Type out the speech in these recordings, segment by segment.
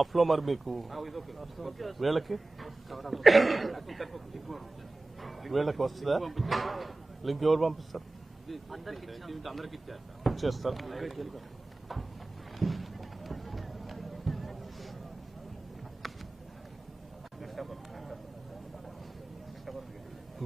ఆఫ్లో మరి మీకు వీళ్ళకి? వీళ్ళకి వస్తుందా? లింక్ ఎవరు పంపిస్తారు? చేస్తారు.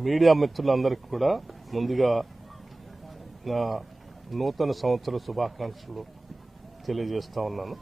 మీడియా మిత్రులందరికీ కూడా ముందుగా నా నూతన సంవత్సర శుభాకాంక్షలు తెలియజేస్తూ ఉన్నాను.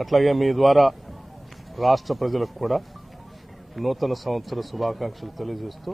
అట్లాగే మీ ద్వారా రాష్ట్ర ప్రజలకు కూడా నూతన సంవత్సర శుభాకాంక్షలు తెలియజేస్తూ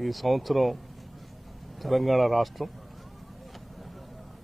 ఈ సంవత్సరం తెలంగాణ రాష్ట్రం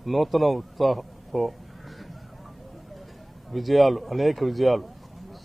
నూతన ఉత్సాహంతో విజయాలు అనేక విజయాలు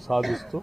సాధిస్తూ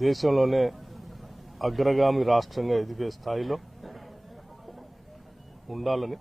దేశంలోనే అగ్రగామి రాష్ట్రంగా ఎదిగే స్థాయిలో ఉండాలని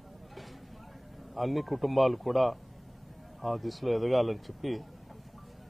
అన్ని కుటుంబాలు కూడా ఆ దిశలో ఎదగాలని చెప్పి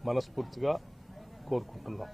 మనస్ఫూర్తిగా కోరుకుంటున్నాం.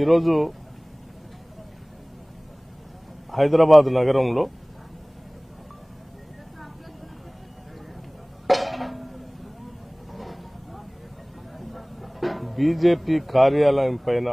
ఈరోజు హైదరాబాద్ నగరంలో బీజేపీ కార్యాలయం పైన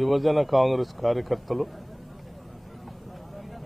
యువజన కాంగ్రెస్ కార్యకర్తలు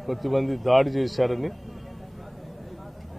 కొద్దిమంది దాడి చేశారని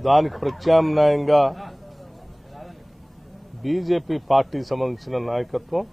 దానికి ప్రత్యామ్నాయంగా బీజేపీ పార్టీకి సంబంధించిన నాయకత్వం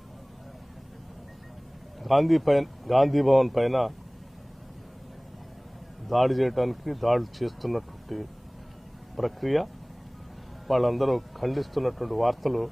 గాంధీ పైన గాంధీ భవన్ పైన దాడి చేయడానికి దాడులు చేస్తున్నటువంటి ప్రక్రియ. వాళ్ళందరూ ఖండిస్తున్నటువంటి వార్తలు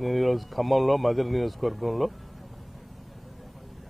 నేను ఈరోజు ఖమ్మంలో మధుర నియోజకవర్గంలో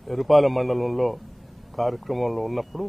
ఎరుపాలెం మండలంలో కార్యక్రమంలో ఉన్నప్పుడు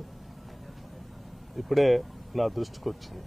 ఇప్పుడే నా దృష్టికి వచ్చింది.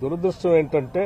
దురదృష్టం ఏంటంటే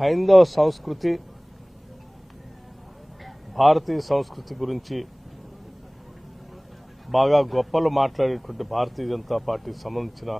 హైందవ సంస్కృతి భారతీయ సంస్కృతి గురించి బాగా గొప్పలు మాట్లాడేటువంటి భారతీయ జనతా పార్టీకి సంబంధించిన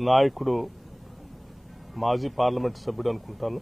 నాయకుడు మాజీ పార్లమెంట్ సభ్యుడు అనుకుంటాను.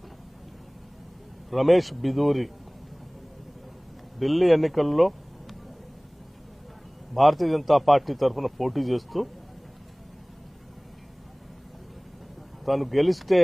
రమేష్ బిదూరి ఢిల్లీ ఎన్నికల్లో భారతీయ జనతా పార్టీ తరఫున పోటీ చేస్తూ తను గెలిస్తే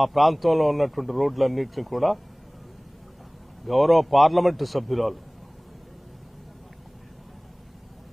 ఆ ప్రాంతంలో ఉన్నటువంటి రోడ్లన్నింటినీ కూడా గౌరవ పార్లమెంటు సభ్యురాలు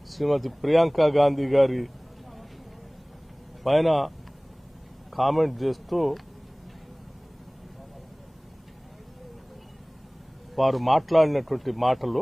శ్రీమతి ప్రియాంక గాంధీ గారి పైన కామెంట్ చేస్తూ వారు మాట్లాడినటువంటి మాటలు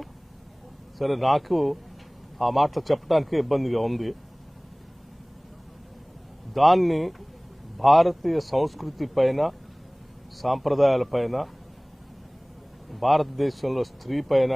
సరే నాకు ఆ మాటలు చెప్పడానికి ఇబ్బందిగా ఉంది. దాన్ని భారతీయ సంస్కృతి పైన సాంప్రదాయాల పైన భారతదేశంలో స్త్రీ పైన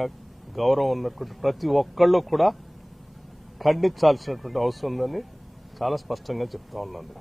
గౌరవం ఉన్నటువంటి ప్రతి ఒక్కళ్ళు కూడా ఖండించాల్సినటువంటి అవసరం ఉందని చాలా స్పష్టంగా చెప్తా ఉన్నాను.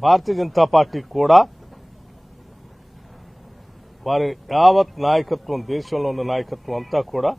భారతీయ జనతా పార్టీ కూడా వారి యావత్ నాయకత్వం దేశంలో ఉన్న నాయకత్వం అంతా కూడా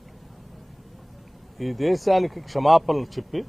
ఈ దేశానికి క్షమాపణలు చెప్పి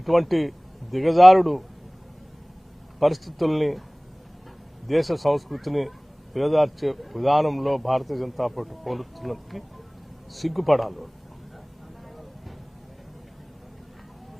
ఇటువంటి దిగజారుడు పరిస్థితుల్ని దేశ సంస్కృతిని పేదార్చే విధానంలో భారతీయ జనతా పార్టీ పోలుతున్నది సిగ్గుపడాలి.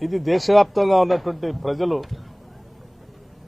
ఇది దేశవ్యాప్తంగా ఉన్నటువంటి ప్రజలు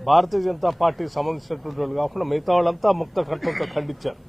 భారతీయ జనతా పార్టీకి సంబంధించినటువంటి వాళ్ళు కాకుండా మిగతా వాళ్ళంతా ముక్త కట్టంతో ఖండించారు.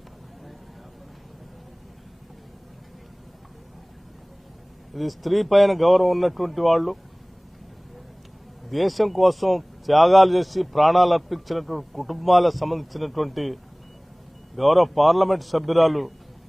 ఇది స్త్రీ పైన గౌరవం ఉన్నటువంటి వాళ్ళు దేశం కోసం త్యాగాలు చేసి ప్రాణాలు అర్పించినటువంటి కుటుంబాలకు సంబంధించినటువంటి గౌరవ పార్లమెంట్ సభ్యురాలు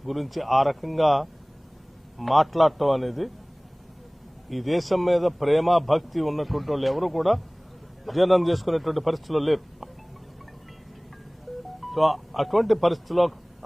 గురించి ఆ రకంగా మాట్లాడటం అనేది ఈ దేశం మీద ప్రేమ భక్తి ఉన్నటువంటి వాళ్ళు ఎవరు కూడా జీర్ణం చేసుకునేటువంటి పరిస్థితుల్లో లేరు. సో అటువంటి పరిస్థితుల్లో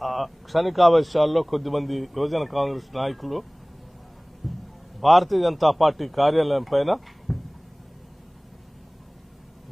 ఆ క్షణికావేశాల్లో కొద్దిమంది యువజన కాంగ్రెస్ నాయకులు భారతీయ జనతా పార్టీ కార్యాలయం పైన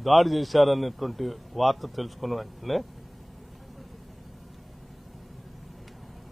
దాడి చేశారనేటువంటి వార్త తెలుసుకున్న వెంటనే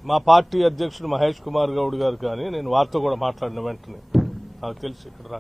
మా పార్టీ అధ్యక్షుడు మహేష్ కుమార్ గౌడ్ గారు కానీ నేను వారితో కూడా మాట్లాడిన వెంటనే. నాకు తెలిసి ఇక్కడ రా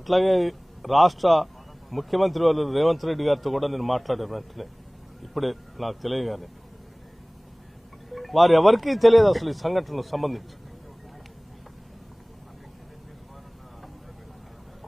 అట్లాగే రాష్ట్ర ముఖ్యమంత్రి వాళ్ళు రేవంత్ రెడ్డి గారితో కూడా నేను మాట్లాడాను వెంటనే. ఇప్పుడే నాకు తెలియగానే. వారు ఎవరికీ తెలియదు అసలు ఈ సంఘటనకు సంబంధించి.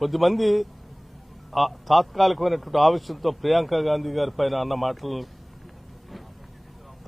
కొద్దిమంది ఆ తాత్కాలికమైనటువంటి ఆవేశంతో ప్రియాంక గాంధీ గారి పైన అన్న మాటలు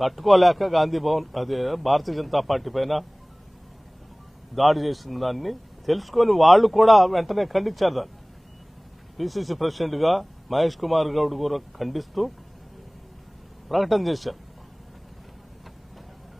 తట్టుకోలేక గాంధీ భవన్ అదే భారతీయ జనతా పార్టీ పైన దాడి చేసిన దాన్ని తెలుసుకొని వాళ్ళు కూడా వెంటనే ఖండించారు దాన్ని. పిసిసి ప్రెసిడెంట్గా మహేష్ కుమార్ గౌడ్ కూడా ఖండిస్తూ ప్రకటన చేశారు.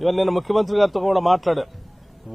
ఇవన్నీ నేను ముఖ్యమంత్రి గారితో కూడా మాట్లాడాను.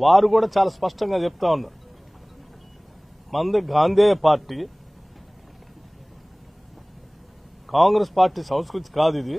వారు కూడా చాలా స్పష్టంగా చెప్తా ఉన్నారు. మంది గాంధేయ పార్టీ కాంగ్రెస్ పార్టీ సంస్కృతి కాదు ఇది.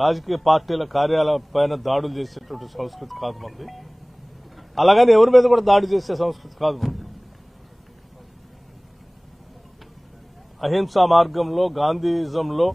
రాజకీయ పార్టీల కార్యాలయం పైన దాడులు చేసేటువంటి సంస్కృతి కాదు మంది. అలాగని ఎవరి మీద కూడా దాడి చేసే సంస్కృతి కాదు మంది. అహింసా మార్గంలో గాంధీయిజంలో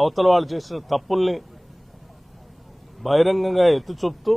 అవతల వాళ్ళు చేసిన తప్పుల్ని బహిరంగంగా ఎత్తి చూపుతూ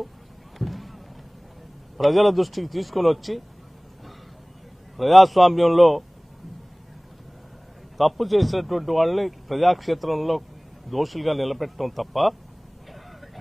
ప్రజల దృష్టికి తీసుకొని వచ్చి ప్రజాస్వామ్యంలో తప్పు చేసినటువంటి వాళ్ళని ప్రజాక్షేత్రంలో దోషులుగా నిలబెట్టడం తప్ప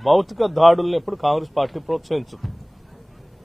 భౌతిక దాడుల్ని ఎప్పుడు కాంగ్రెస్ పార్టీ ప్రోత్సహించదు.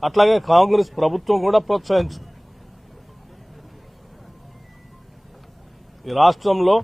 అట్లాగే కాంగ్రెస్ ప్రభుత్వం కూడా ప్రోత్సహించదు. ఈ రాష్ట్రంలో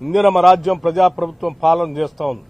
ఇందిరమ రాజ్యం ప్రజాప్రభుత్వం పాలన చేస్తా ఉంది.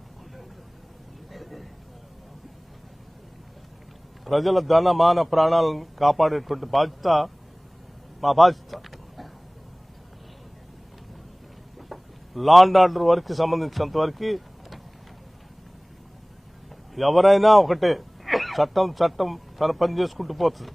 ప్రజల ధన మాన ప్రాణాలను కాపాడేటువంటి బాధ్యత మా బాధ్యత. లా అండ్ ఆర్డర్ వరకు సంబంధించినంత వరకు ఎవరైనా ఒకటే చట్టం చట్టం తన పని చేసుకుంటూ పోతుంది.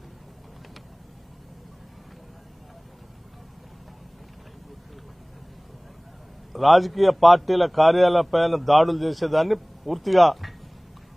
రాజకీయ పార్టీల కార్యాలయాలపైన దాడులు చేసేదాన్ని పూర్తిగా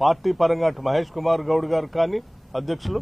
పార్టీ పరంగా అటు మహేష్ కుమార్ గౌడ్ గారు కానీ అధ్యక్షులు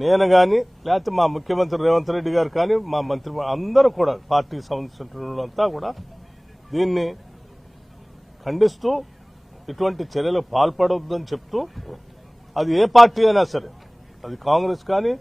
నేను కానీ లేకపోతే మా ముఖ్యమంత్రి రేవంత్ రెడ్డి గారు కానీ మా మంత్రి అందరూ కూడా పార్టీకి సంబంధించిన అంతా కూడా దీన్ని ఖండిస్తూ ఇటువంటి చర్యలకు పాల్పడవద్దని చెప్తూ అది ఏ పార్టీ అయినా సరే అది కాంగ్రెస్ కానీ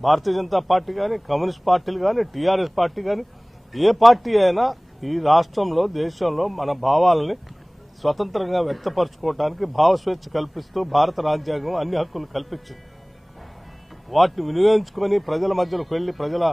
భారతీయ జనతా పార్టీ కానీ కమ్యూనిస్ట్ పార్టీలు కానీ టీఆర్ఎస్ పార్టీ కానీ ఏ పార్టీ అయినా ఈ రాష్ట్రంలో దేశంలో మన భావాలని స్వతంత్రంగా వ్యక్తపరచుకోవడానికి భావస్వేచ్ఛ కల్పిస్తూ భారత రాజ్యాంగం అన్ని హక్కులు కల్పించింది. వాటిని వినియోగించుకొని ప్రజల మధ్యలోకి వెళ్ళి ప్రజల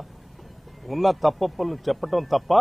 ఉన్న తప్పప్పులను చెప్పటం తప్ప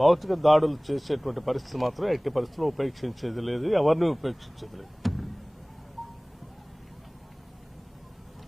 భౌతిక దాడులు చేసేటువంటి పరిస్థితి మాత్రం ఎట్టి పరిస్థితుల్లో ఉపేక్షించేది లేదు ఎవరిని ఉపేక్షించేది లేదు.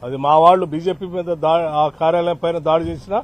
అది మా వాళ్ళు బీజేపీ మీద ఆ కార్యాలయం పైన దాడి చేసినా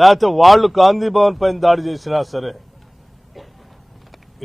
లేకపోతే వాళ్ళు గాంధీ భవన్ పైన దాడి చేసినా సరే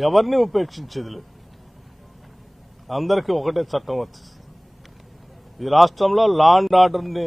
ఎవరిని ఉపేక్షించేది లేదు. అందరికీ ఒకటే చట్టం వచ్చింది. ఈ రాష్ట్రంలో లా అండ్ ఆర్డర్ని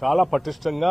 చాలా పటిష్టంగా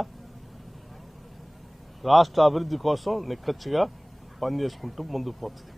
రాష్ట్ర అభివృద్ధి కోసం నిక్కచ్చిగా పనిచేసుకుంటూ ముందుకు పోతుంది.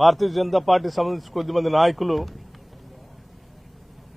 భారతీయ జనతా పార్టీ సంబంధించి కొద్దిమంది నాయకులు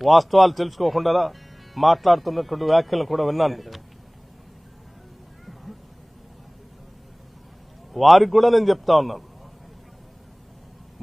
వాస్తవాలు తెలుసుకోకుండా మాట్లాడుతున్నటువంటి వ్యాఖ్యలను కూడా విన్నాను. వారికి కూడా నేను చెప్తా ఉన్నాను.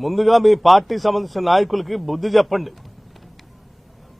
ముందుగా మీ పార్టీ సంబంధించిన నాయకులకి బుద్ధి చెప్పండి.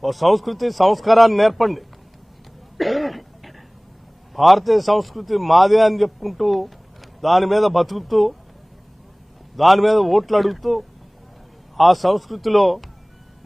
ఓ సంస్కృతి సంస్కారాన్ని నేర్పండి. భారతీయ సంస్కృతి మాదే అని చెప్పుకుంటూ దాని మీద బతుకుతూ దాని మీద ఓట్లు అడుగుతూ ఆ సంస్కృతిలో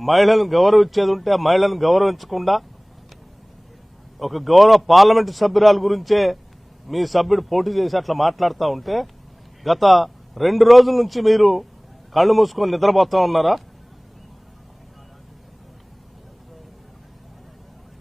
మహిళలను గౌరవించేది ఉంటే ఆ మహిళలను గౌరవించకుండా ఒక గౌరవ పార్లమెంటు సభ్యురాల గురించే మీ సభ్యుడు పోటీ చేసి అట్లా మాట్లాడుతూ ఉంటే గత రెండు రోజుల నుంచి మీరు కళ్ళు మూసుకొని నిద్రపోతా ఉన్నారా?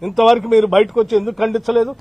ఇంతవరకు మీరు బయటకు వచ్చి ఎందుకు ఖండించలేదు?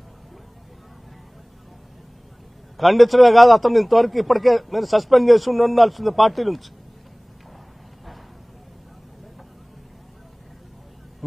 ఖండించడమే కాదు అతను ఇంతవరకు ఇప్పటికే నేను సస్పెండ్ చేసి ఉండాల్సింది పార్టీ నుంచి.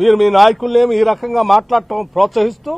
మీరు మీ నాయకుల్నేమి ఈ రకంగా మాట్లాడటం ప్రోత్సహిస్తూ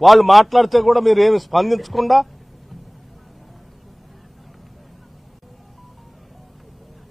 వాళ్ళు మాట్లాడితే కూడా మీరు ఏమి స్పందించకుండా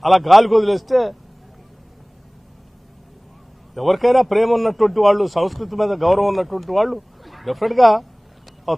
అలా గాలి వదిలేస్తే ఎవరికైనా ప్రేమ ఉన్నటువంటి వాళ్ళు సంస్కృతి మీద గౌరవం ఉన్నటువంటి వాళ్ళు డెఫినెట్గా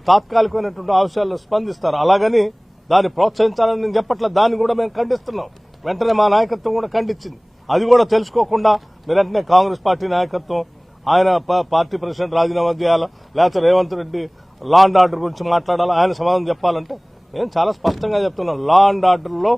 తాత్కాలికమైనటువంటి అంశాల్లో స్పందిస్తారు. అలాగని దాన్ని ప్రోత్సహించాలని నేను చెప్పట్లేదు దాన్ని కూడా మేము ఖండిస్తున్నాం. వెంటనే మా నాయకత్వం కూడా ఖండించింది. అది కూడా తెలుసుకోకుండా మీరంటనే కాంగ్రెస్ పార్టీ నాయకత్వం ఆయన ప- పార్టీ ప్రెసిడెంట్ రాజీనామా చేయాలా లేకపోతే Revanth Reddy law and order గురించి మాట్లాడాలా ఆయన సమాధానం చెప్పాలంటే నేను చాలా స్పష్టంగా చెప్తున్నాం లా అండ్ ఆర్డర్లో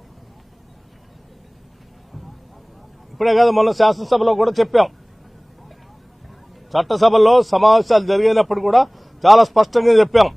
ఇప్పుడే కాదు మొన్న శాసనసభలో కూడా చెప్పాం. చట్టసభలో సమావేశాలు జరిగినప్పుడు కూడా చాలా స్పష్టంగా చెప్పాం.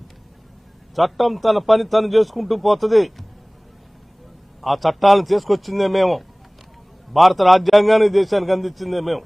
చట్టం తన పని తను చేసుకుంటూ పోతుంది. ఆ చట్టాలను తీసుకొచ్చిందే మేము. భారత రాజ్యాంగాన్ని దేశానికి అందించిందే మేము.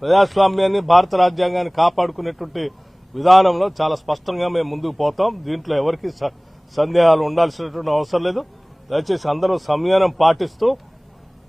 ప్రజాస్వామ్యాన్ని భారత రాజ్యాంగాన్ని కాపాడుకునేటువంటి విధానంలో చాలా స్పష్టంగా మేము ముందుకు పోతాం. దీంట్లో ఎవరికి స- సందేహాలు ఉండాల్సినటువంటి అవసరం లేదు. దయచేసి అందరూ సంయమనం పాటిస్తూ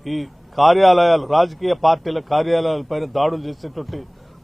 ఈ కార్యాలయాలు రాజకీయ పార్టీల కార్యాలయాలపైన దాడులు చేసేటువంటి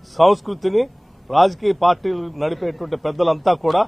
సంస్కృతిని రాజకీయ పార్టీలు నడిపేటువంటి పెద్దలంతా కూడా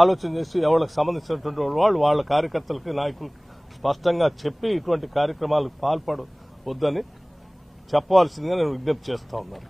ఆలోచన చేసి ఎవరికి సంబంధించినటువంటి వాళ్ళు వాళ్ళ కార్యకర్తలకి నాయకులకి స్పష్టంగా చెప్పి ఇటువంటి కార్యక్రమాలకు పాల్పడవద్దని చెప్పవలసిందిగా నేను విజ్ఞప్తి చేస్తా ఉన్నాను.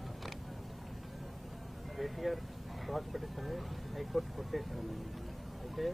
అయితే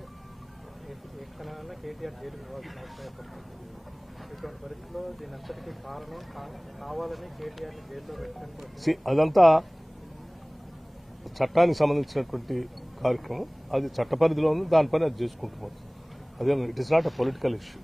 ఇటువంటి పరిస్థితిలో దీని అంతటికీ కారణం కా- కావాలని కేటీఆర్ని జైల్లో పెట్టడానికి సి- అదంతా చట్టానికి సంబంధించినటువంటి కార్యక్రమం. అది చట్ట పరిధిలో ఉంది దానిపైన అది చేసుకుంటూ పోతుంది. అదే it is not a political issue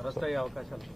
arrest అయ్యే అవకాశాలు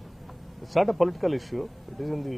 it's not a political issue it is in the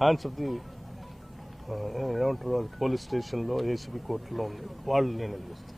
hands of the ఏమంటారు అది పోలీస్ స్టేషన్లో ఏసీబీ కోర్టులో ఉంది. వాళ్ళు నేను చేస్తాను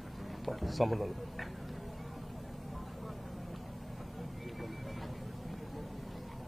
సంబంధం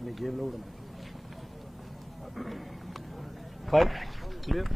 లేదు. మీ జైల్లో కూడా ఫైన్ క్లియర్